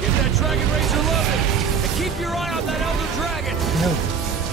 Get that Dragonator loaded! And keep your eye on that Elder Dragon! No,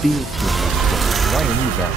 beat you. Why are you back?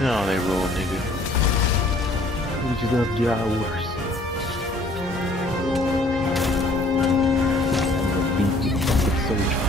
No, they roll, nigga. We just love Jar Wars. I'm gonna beat you fucking soldier.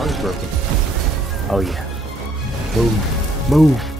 Arm's broken. Oh yeah. Move. Move.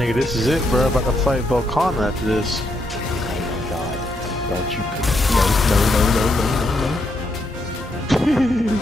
Nigga, this is it, bro. About to fight Volcana after this. Oh my god. Don't you no no no no no no no.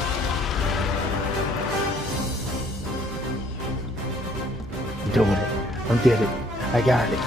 I'm doing it. I'm did it. I got it.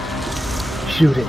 Shoot it.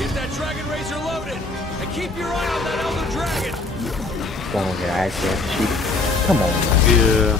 Get that Dragonator loaded! And keep your eye on that Elder Dragon! Go on there. I actually have to shoot it. Come on, man. Yeah.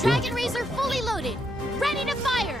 Dragon. Razor fully loaded. Ready to fire.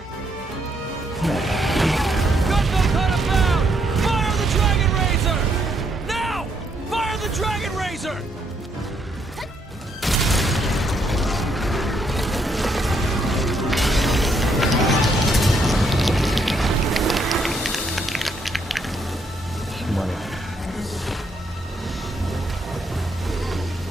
Kind of bound! Fire the Dragonator! Now! Fire the Dragonator!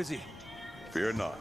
Is he? Fear not.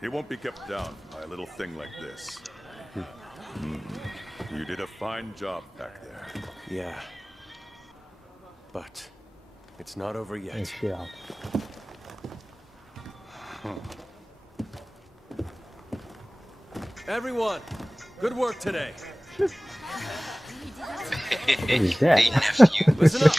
He won't be kept down by a little thing like this. Hmm. You did a fine job back there. Yeah. But it's not over yet. Hey, shit out. Everyone, good work today. What is that? Hey nephew. Listen up.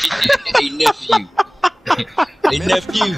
hey nephew. hey nephew.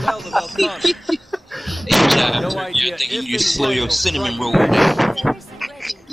Hell of Hey child. No You're idea thinking you slow when your cinnamon strike. roll down.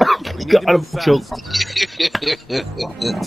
We need Got to him move fast.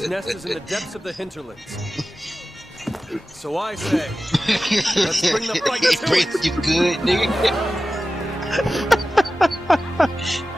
nest is in the depths of the hinterlands. So I say, let's bring the fight Hey, to Prince, it. you good, nigga?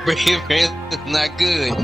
Brave Prince not good.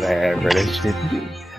Man, bro, that shit,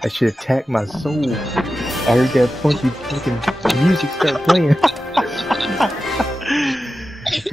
that shit attacked my soul. I heard that funky fucking music start playing.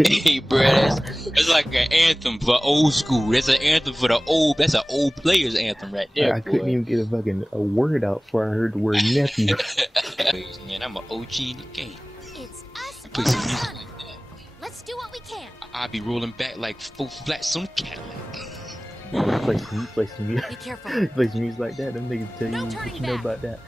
hey, bro, that's, that's like an anthem for old school. That's an anthem for the old. That's an old player's anthem right there. I couldn't even get a fucking a word out before I heard the word nephew. Man, I'm an OG in the game. It's us Play or some music none. like that. Let's do what we can. I be rolling back like full flats on a Cadillac. play some, play some music, Be careful. play some music like that. Them niggas tell No you what turning you know about that.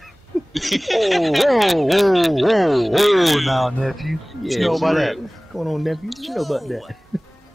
Oh, whoa, whoa, whoa, whoa, now, nephew. Yeah, you know about right. that? What's going on, nephew? You know about that?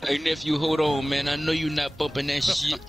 Hey nephew, hold on, man. I know you're not bumping that shit.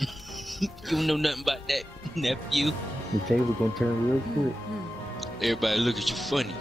you know nothing about that, nephew. The table gonna turn real quick. Everybody look at you funny,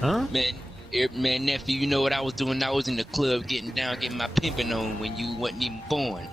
Huh? man. er- Man, nephew, you know what I was doing? I was in the club getting down, getting my pimping on when you wasn't even born.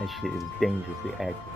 That shit is dangerously active.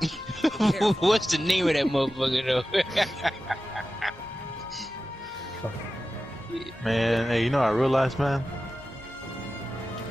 What's the name of that motherfucker though? Man, hey, you know what I realized, man?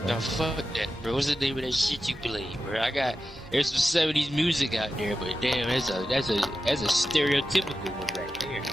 Now fuck that, bro. What's the name of that shit you play, bro? I got there's some seventies music out there, but damn, that's a that's a that's a stereotypical one right there.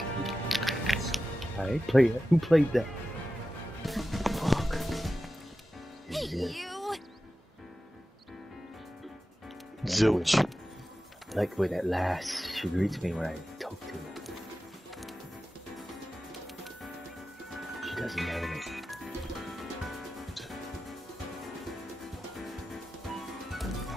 I play it. Who played that? Fuck. Hey, Yeah. you. Zilch. I like the way that lass she greets me when I talk to her. She doesn't know me.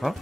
Huh?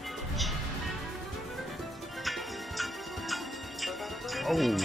Oh.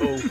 oh.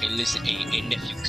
Hey, listen, hey, hey nephew, come here.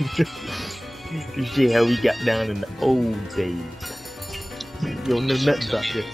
You see how we got down in the old days. You don't know nothing about this.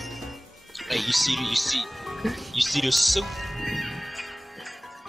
Hey, you see you see you see the soup?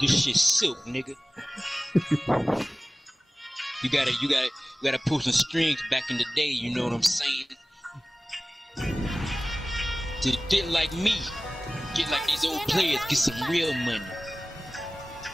This shit silk, nigga. you gotta you gotta you gotta pull some strings back in the day, you know what I'm saying? So get like me. Get like these old players. Get some real money.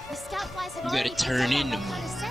The scout flies have You gotta turn up in the money.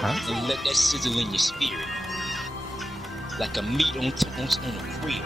Huh? And let that sizzle in your spirit. Like a meat on, t- on, on a grill.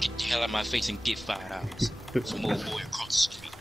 Get the hell out of my face and get five dollars. Some old boy across the street.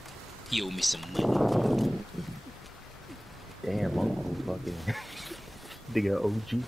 He owe me some money. Damn, uncle fucking. Nigga OG.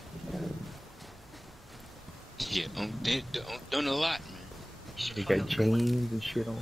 Yeah, um, they, they, um, done a lot, man. They got chains and shit on.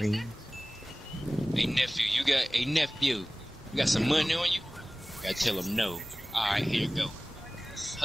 Rings. Hey nephew, you got a nephew. You got some money on you? Gotta tell him no. Alright, here you go.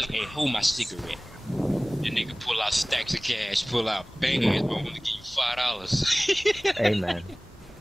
Hey, hold my cigarette. The nigga pull out stacks of cash, pull out bands, I'm gonna give you five dollars. Hey man,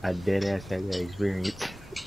I dead ass had that experience.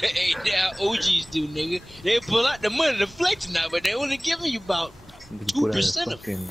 hey, now OGs do, nigga. They pull out the money to flex now, but they only giving you about Nigga put out a 2% of it. fucking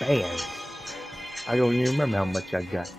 uh. I don't even remember how much I got,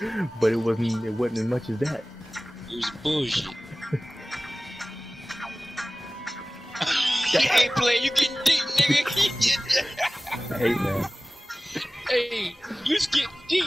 but it wasn't. It wasn't as much as that. it was bullshit. Hey, play, you getting deep, nigga. Hey man, hey, you just getting deep.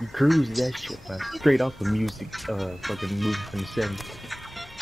you cruise that shit, man. Straight off the music, uh, fucking movie from the '70s.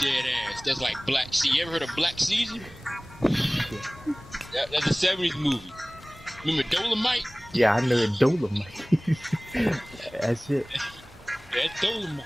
Dead ass. That's like Black Sea. You ever heard of Black Caesar? That, that's a 70s movie. Remember Dolomite? Yeah, I know it Dolomite. That's it. That's Dolomite.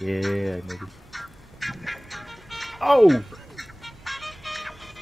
Yeah, nigga. Oh,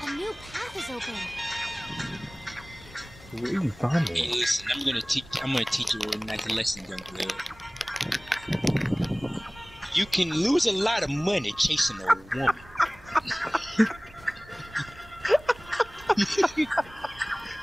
A new path is open. where are you find Hey, listen, I'm gonna teach. I'm gonna teach you a nice lesson, young blood. You can lose a lot of money chasing a woman.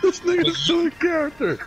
This nigga's still a character.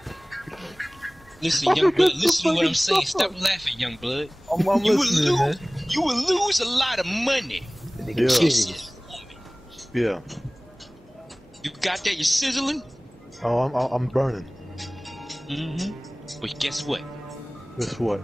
Listen, young blood. Listen to what I'm saying. Stop laughing, young blood. I'm, I'm You will listening, man. lose. You will lose a lot of money Yeah. chasing serious. a woman. Yeah. You got that? You sizzling? Oh, I'm, I'm- I'm burning. Mm-hmm. But guess what? Guess what?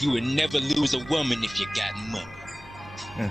You would never lose a woman if you got money.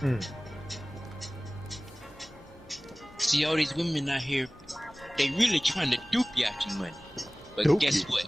Mm. See all these women out here, they really trying to dupe you out your money. But Dupe guess you? what?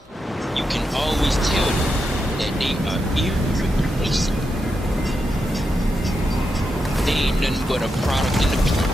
You can always tell them that they are irreplaceable. They ain't nothing but a product in the plant.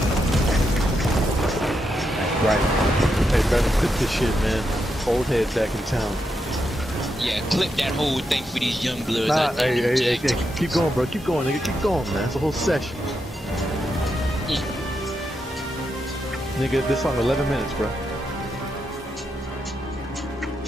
Right. Hey, better quit this shit, man. Old head back in town. Yeah, clip that whole thing for these young bloods Nah, hey, hey, hey, hey, keep going, bro. Keep going, nigga. Keep going, man. It's a whole session. Mm. Nigga, this song 11 minutes, bro.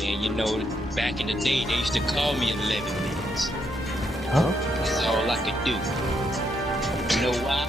And you know, back in the day, they used to call me 11 minutes. Huh? That's all I could do. You know why?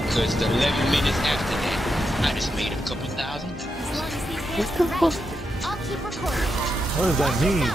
Because the 11 minutes after that, I just made a couple thousand. As long as these hands are ready, I'll keep recording. What does that mean?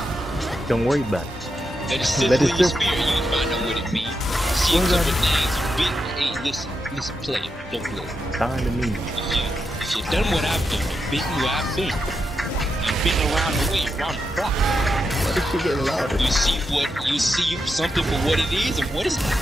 Don't worry about it. And it's Let sizzle it in your simmer. spirit, you find out what it means. See a What does couple names, big, hey, listen, listen, play it, don't play it. Time to me. If you, if you done what I've done, you've been where I've been, around the way, around the block. This shit getting louder. You see what, you see something for what it is and what it's not.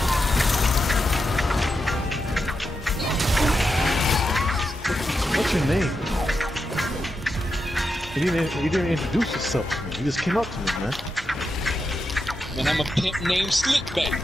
What's your name? You didn't, you didn't introduce yourself to me. You just came up to me, man. And I'm a pimp named Slickback.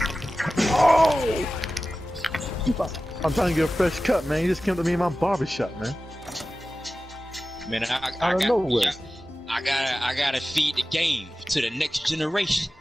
Oh! I'm trying to get a fresh cut, man. You just came to me in my barbershop, man. Man, I, I, I got, nowhere. I gotta, I gotta feed the game to the next generation.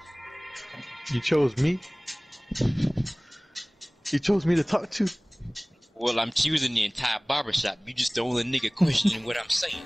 You chose me. You chose me to talk to. Well, I'm choosing the entire barbershop. You just the only nigga questioning what I'm saying.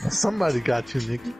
Somebody got you, nigga.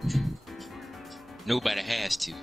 Nobody has to,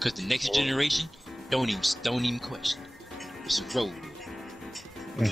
cause the next generation don't even, don't even question. It's a road.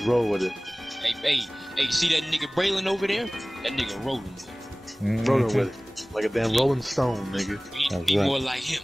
Roll with it. Hey, hey, hey, see that nigga Braylon over there? That nigga rolling with it. Rolling with it. Like a damn Rolling Stone, nigga. Be, That's be right. more like him.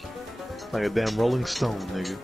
Like a damn Rolling Stone, nigga.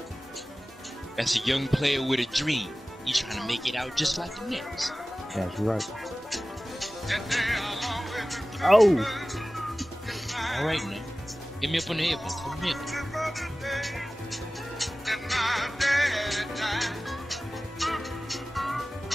That's a young player with a dream. He trying to make it out just like the next. That's right. Oh, All right, now. Hit me up on the headphones. Hit me up.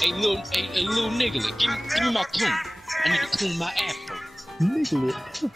Hey, little, hey, hey, little nigga, give me, give me my comb. I need to clean my afro. Nigga.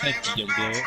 Thank you, young blood.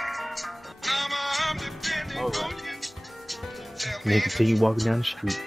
Nigga see you walking down the street.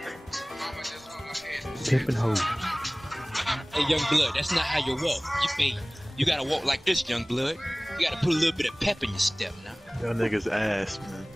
Pimping hoes. Hey, young blood, that's not how you walk. You. You gotta walk like this, young blood. You gotta put a little bit of pep in your step now. Y'all niggas ass, man.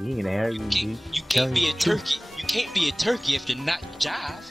You ain't there. You You, can't, you, can't be a turkey. You can't be a turkey if you're not jive.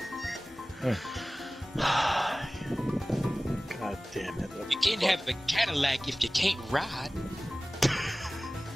God damn it. You can't have a Cadillac if you can't ride.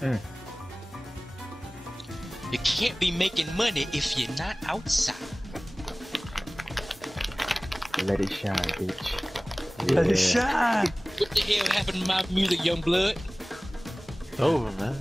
Mm. You can't be making money if you're not outside. Let it shine, bitch. Let it shine. What the hell happened to my music, young blood? It's over, man.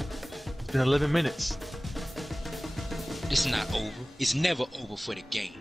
It's been 11 minutes. It's not over. It's never over for the game.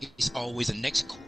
It's always the next quarter.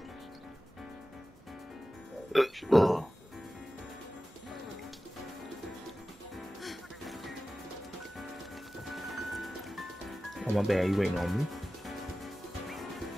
My bad, you waiting on me?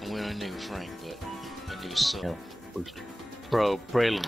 I'm with a nigga Frank, but that nigga suck. No. Bro, Braylon,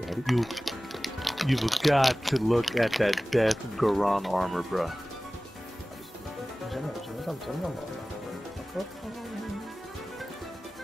Daddy. you, you've got to look at that Death Garon armor, bro.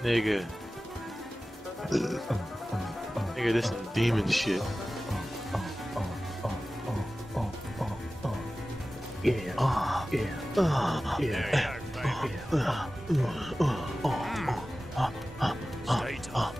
Nigga. Nigga, this is demon shit. Yeah. Ah, Yeah. ah, Yeah. Stay tough.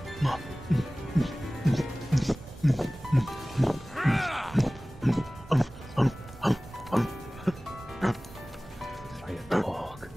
Like a dog.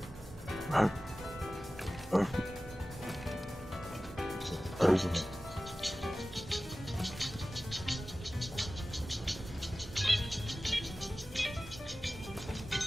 Over it.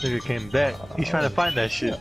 Nigga came back. He's trying to find that shit.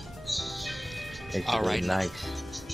Makes it All really right. nice.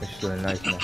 It's really nice now.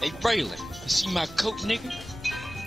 Hey, Braylon, you see my coat, nigga?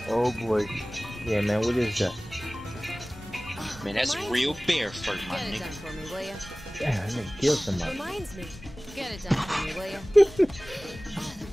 Oh boy. Yeah, man, what is that? Man, that's Reminds real bear fur, my Get it nigga. done for me, will ya? Damn, I didn't kill somebody. Reminds me. Get it done for me, will ya?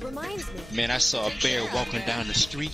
Reminds me. Man, I saw a bear walking down the street.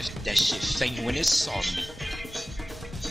That that shit faint when it saw me.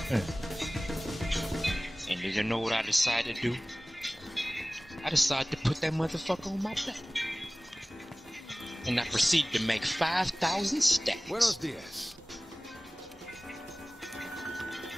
Hmm. And did you know what I decided to do? I decided to put that motherfucker on my back. And I proceeded to make 5,000 stacks. Buenos dias.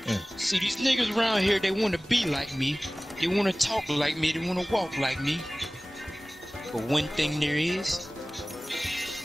Hmm. See, these niggas around here, they want to be like me. They want to talk like me. They want to walk like me. But one thing there is,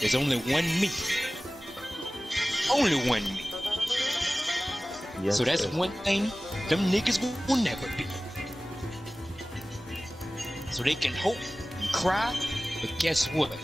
there's only one me. Only one me. Yes, so that's one thing them niggas will, never be. So they can hope and cry, but guess what?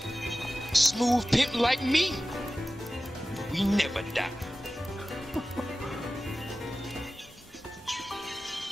Smooth pimp like me, we never die.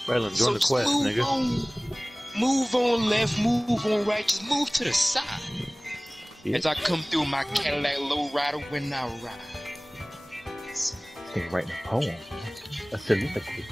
Braylon, join the So quest, move nigga. On, move on left, move on right, just move to the side. Yeah. As I come through my Cadillac lowrider when I ride. Think writing a poem. A soliloquy.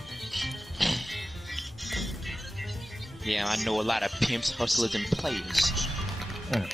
Yeah, I know a lot of pimps, hustlers, and players. Mm.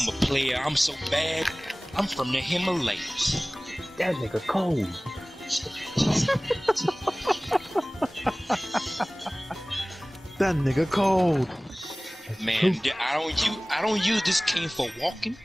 I'm a player, I'm so bad, I'm from the Himalayas. That nigga cold. That nigga cold. Man, I don't use I don't use this cane for walking.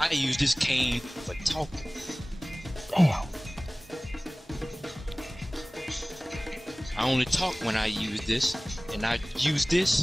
I use this cane for talking. Damn. I only talk when I use this, and I use this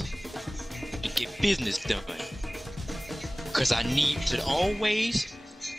to get business done. Cause I need to always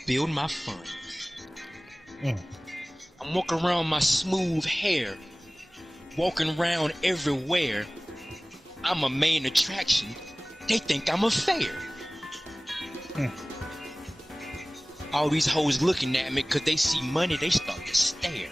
build my funds. Mm. I'm walking around my smooth hair, walking around everywhere. I'm a main attraction. They think I'm a fair. All these hoes looking at me cause they see money, they start to stare.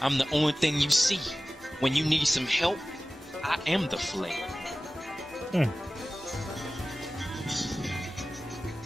I'm the only thing you see. When you need some help, I am the flare. Mm.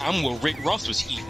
I'm what Rick Ross was eating.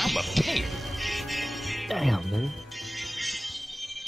I'm a pear. Damn, man.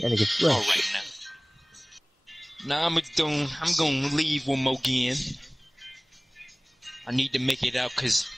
That nigga fresh. All right now. Now I'm gonna I'm going to leave one more again. I need to make it out because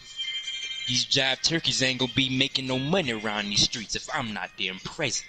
these jive turkeys ain't gonna be making no money around these streets if I'm not there and present.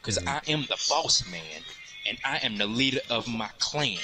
Because mm-hmm. I am the boss man, and I am the leader of my clan.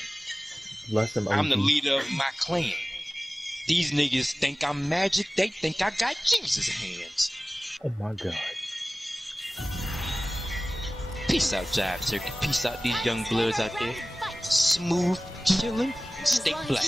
Bless him. I'm the leader of my clan. These niggas think I'm magic. They think I got Jesus hands. Oh my god. Peace out, Jive Turkey. Peace out, these young bloods out there. Smooth, chillin', and As stay long as black.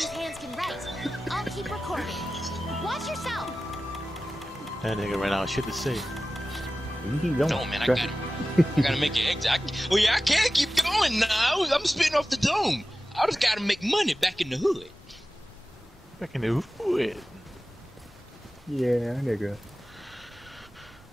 That nigga ran out of shit to say. You keep going. No, man, I gotta, I gotta make it. I, well, yeah, I can't keep going now. I'm spitting off the dome. I just gotta make money back in the hood. Back in the hood. Yeah, nigga.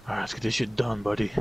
Alright, let's get this shit done, buddy.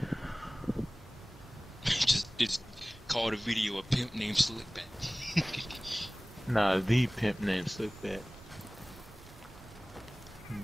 just, just call the video a pimp named Slickback. Nah, the pimp named Slickback.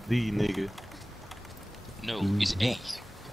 The nigga. No, Mm, it's A.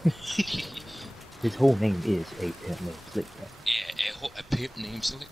His whole name is A Pimp Named Slickback. Yeah, a, ho- a pimp named Slickback.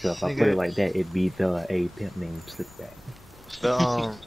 So if I put it like that, it'd be the A Pimp Named Slickback. The, um.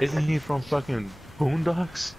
Isn't he from fucking Boondocks?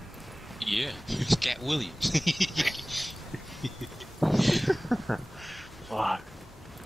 Yeah, it's Katt Williams. Fuck.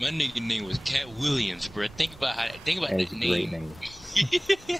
My nigga name was Katt Williams, bro. Think about how. Think about That's that a great name. name.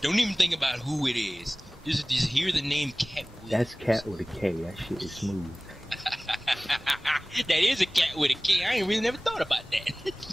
Don't even think about who it is. Just, just hear the name Katt Williams. That's cat with a K. That shit is smooth. that is a cat with a K. I ain't really never thought about that.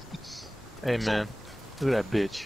Hey man, look at that bitch.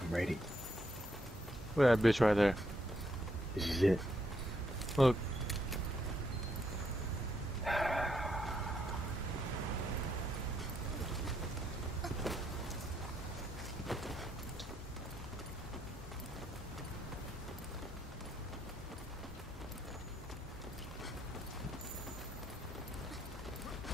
I'm ready. Look at that bitch right there. This is it. Look.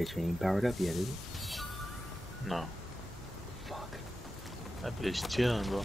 Bitch ain't powered up yet, is it? No. Fuck. That bitch chilling, bro.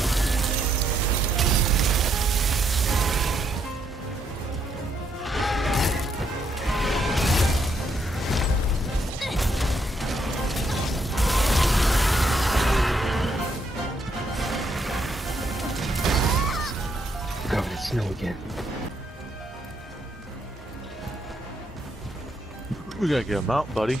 We gotta get him out, buddy.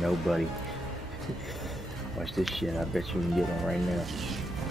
No, buddy. Watch this shit. I bet you can get one right now.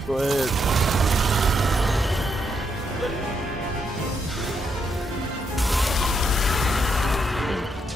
Go ahead.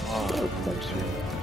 Oh,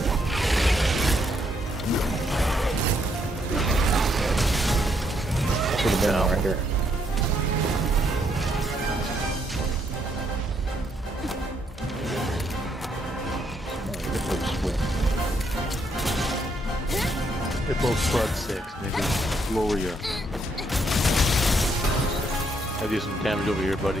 damage over here, buddy.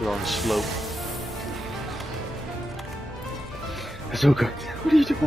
You're on the slope. Azuka, what are you doing?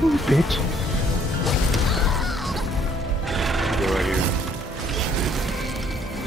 Move, bitch. Go right here.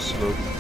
Slope.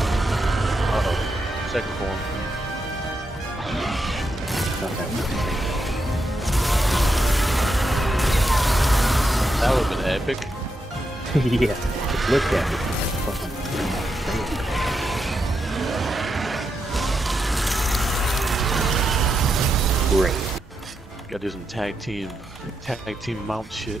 Team, tag team mount shit.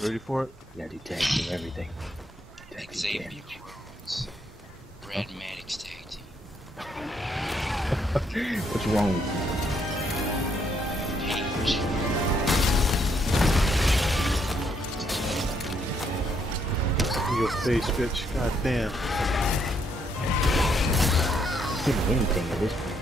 Ready for it? Gotta do tag team everything. Tag team Xavier damage. Jones. Brad Maddox tag team. What's wrong with you? In your face, bitch. God damn. Give me anything at this point.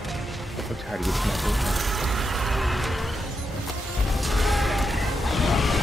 I'm tired of getting smacked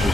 Get,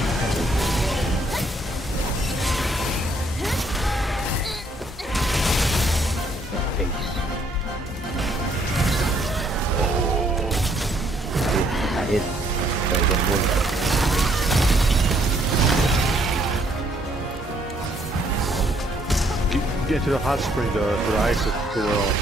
to the hot spring for the ice to wear off.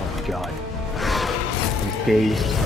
Oh my god. Engage.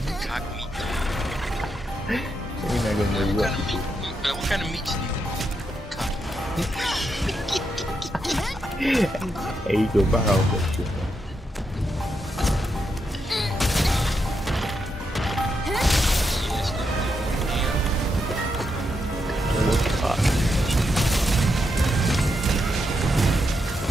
Football? Don't you think? Cock meat. You're not gonna move What up. kind of meat? What kind of meat you need? Cock. Hey, you go viral with that shit.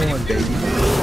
Come on, baby.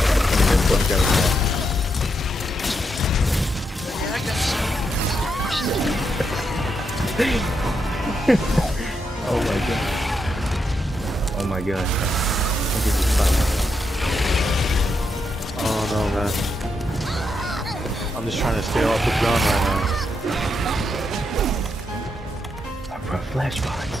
I brought flashbacks.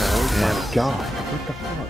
Oh my god. What the fuck?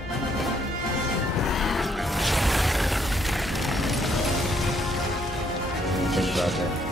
Think about that.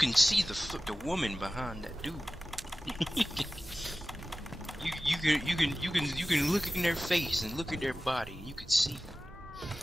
Can you can see the the woman behind that dude. you you can you can you can you can look in their face and look at their body and you can see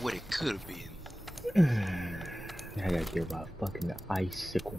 what it could have been. I gotta hear about fucking the icicle.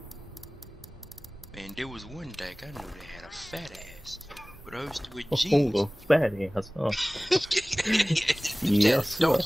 And there was one dyke I knew that had a fat ass, but I was with Oh, jeans. a fat ass, huh? Yes, sir.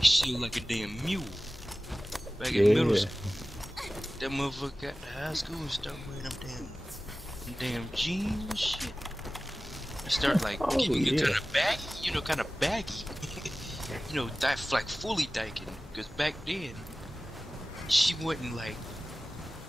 She looked like a damn mule. Back in middle school, that motherfucker got to high school and started wearing them damn, them damn jeans and shit. I started like Oh, getting yeah. kind of baggy, you know, kind of baggy. you know, di- like fully diking. Cause back then, she wasn't like,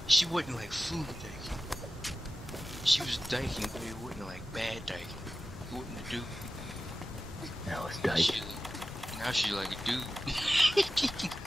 she wasn't like fully diking. She was diking, but it wasn't like bad diking. It wasn't a dude. Now it's she, now she's like a dude.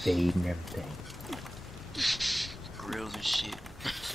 fade and everything. Grills and shit.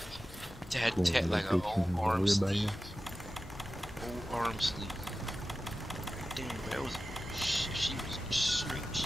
Dad Cool, tat like a bitch whole and arm sleeve. Whole arm sleeve. Damn, that was she, she was straight. She,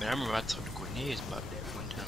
man, I remember I talked to Cornelius about that one time.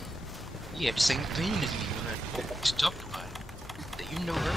He had the same opinion as me when I talked about it. That you know her.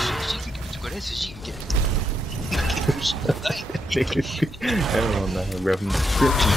She, she can give it to Cornelius, she can get it. I don't know, bro. From description.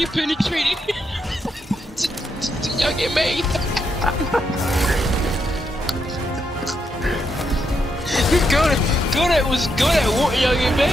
Get penetrated?" to, to, young and May. go to, go that was go that war young and May.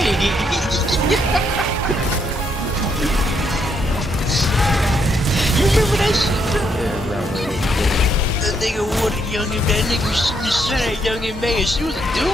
you remember that shit? That nigga wanted young and that nigga was shooting the shit at young and May, and she was a dude.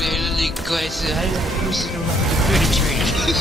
Man, that nigga said, I got a pussy to penetrate. He's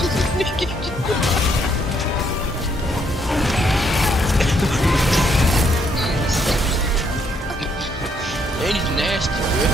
nasty, bro.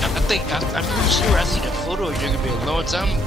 I think, I, I'm pretty sure I seen a photo of May a long time ago.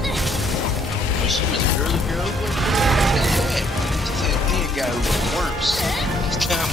When she was a girly girl, but that's bad. She said, then guy was worse. It's kind of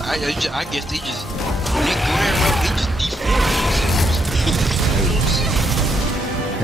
I, I, I guess they just, they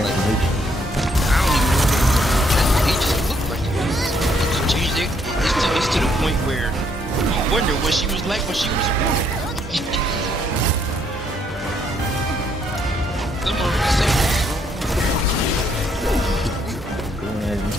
Transformation. I don't even know. Just look like it. It's, to, the point where wonder what she was like when she was. Some of them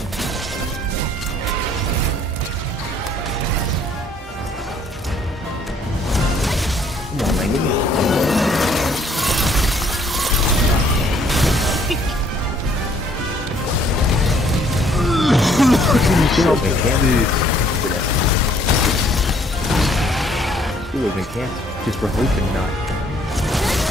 say, Open cancer. Just for hoping not.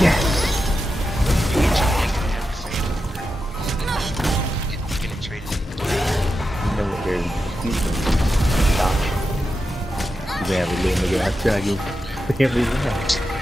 Yes! they're Stop. You have a little nigga outside your family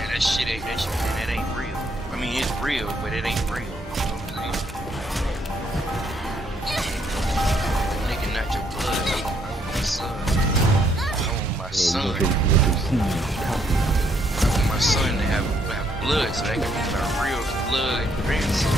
have blood so that can be my real blood grandson.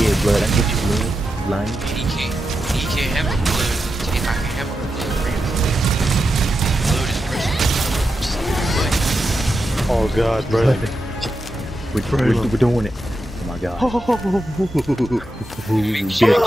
Yeah, blood, I get you, blood. Blind. And he can't, he can't have a blood. He can't, I can have a blood grandson. Blood is precious. Oh God, brother. We're, we're, we're doing it. Oh my god. make sure you get,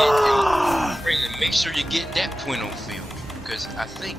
Brandon, make sure you get that point on film because I think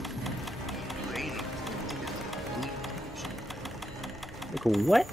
Like ain't. What?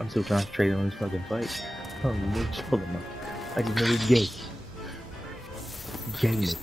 I'm so concentrated on this fucking fight. Oh, no, chill him I just know he's gay. Gay nigga.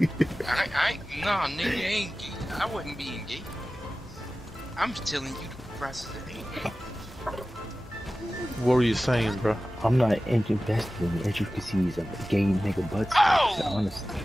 I, I, nah, nigga, ain't gay. I wasn't being gay. I'm just telling you the process that ain't. What were you saying, bro? I'm not invested in the intricacies of a gay nigga butt Oh! stuff, honestly.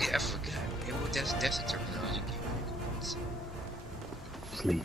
Yeah, I forgot. Yeah, well, that's that's a terminology. Sleep.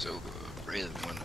So, uh, really wanna.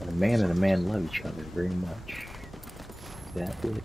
Uh, a man and a man love each other very much. That it?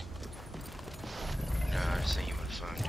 nah, I think you wanna find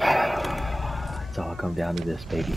out. It's all come down to this, baby.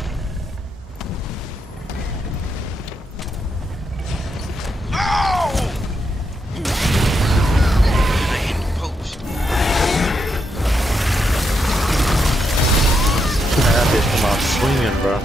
Bro.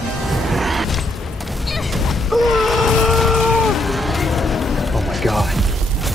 Oh my god.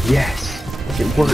Yes. It worked.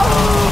Oh!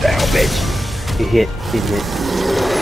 Down, bitch. It hit. It hit.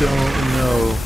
Don't know.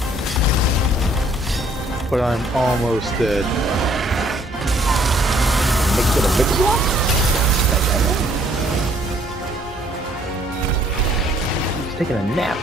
But I'm almost dead. Next to the big block? He's taking a nap.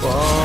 Fuck,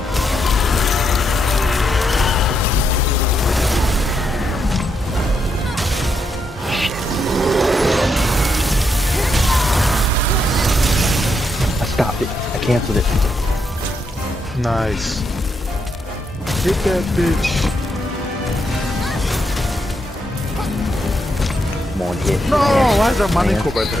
Come on, hit. No, man. why is there money corp right there?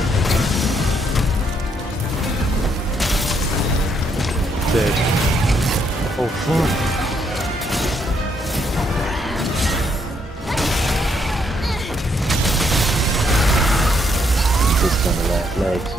Dead. Oh fuck. Just on the last legs.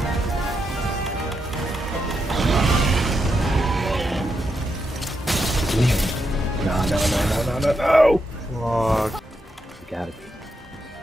No, no, no, no, no, no, no! Fuck. Got it.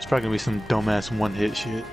It's probably gonna be some dumbass one hit shit.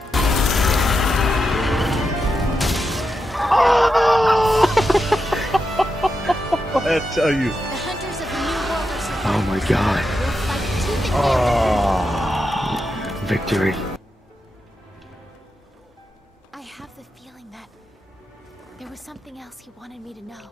Oh! I tell you. The hunters of the new world are surviving. Oh my god. We'll fight tooth and nail. Oh, victory. I have the feeling that there was something else he wanted me to know.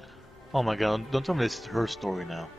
Oh my god, don't tell me this is her story now.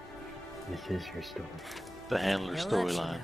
This is her story. The handler He'll you storyline.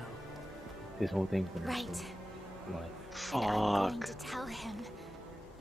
Know. This whole thing's been Right. story. Like, And I'm going Fuck. to tell him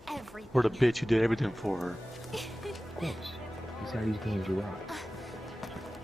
everything. We're the bitch who did everything for her. of course. These are these games you uh, want.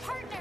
Partner!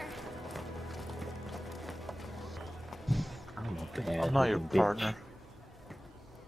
I'm a bad I'm not your looking bitch. partner.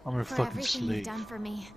I'm your For fucking everything you've slave. done for me.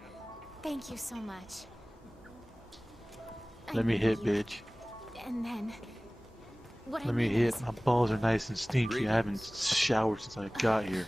Thank you so much. I Let me hit, you. bitch. And then. What I Let me mean hit. is, My balls are nice and stinky. I haven't showered since I got here.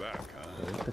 Back, huh? What the?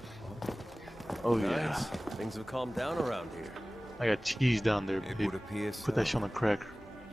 Oh Nice. yeah. Things have calmed down around here. I got cheese down there, It babe. would appear so. Put that shit on the cracker.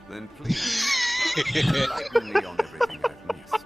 Then please, enlighten me on everything I've missed.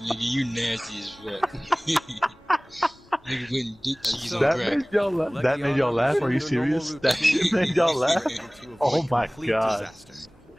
Nigga, you nasty as fuck. Nigga putting dick cheese on That crack. made y'all laugh. Let That made y'all laugh. of Are you serious? That shit made y'all laugh. be able to Oh my God. disaster.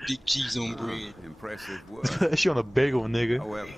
Dick cheese on bread. Impressive work. that shit on a bagel, nigga. However,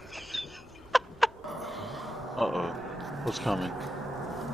Uh oh. What's coming?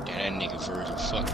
Yeah, that nigga Virgil, fuck me.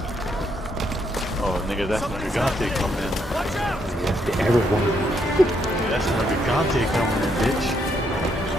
Oh, nigga, that's Nagagante coming in. Watch out! Yes, to everyone. Yeah, that's Nagagante coming in, bitch.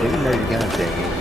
Maybe now you're gonna take it.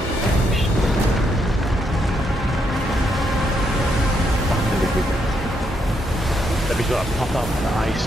That bitch got popped out on the ice.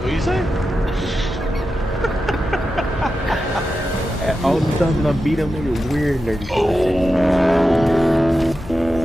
What you say? All the times when I beat him, nigga, weird nerdy. Oh.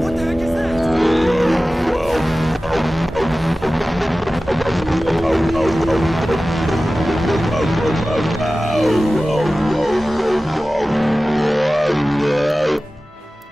What the heck is that?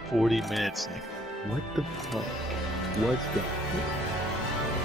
Forty minutes, nigga. What the fuck was that?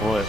What?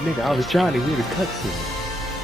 Nigga, I was trying to hear the cutscene.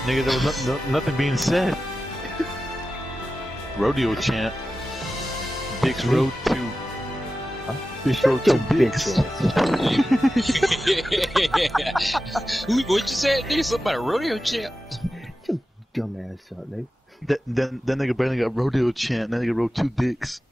Nigga, there was no, no, nothing being said. Rodeo champ. Dick's Road 2. Huh? Dick's Road Your 2 bitch Dicks. ass. Who, what you said? Nigga, something about a rodeo champ. Dumbass up, nigga. That, then, that nigga barely got rodeo chant. That nigga wrote two dicks.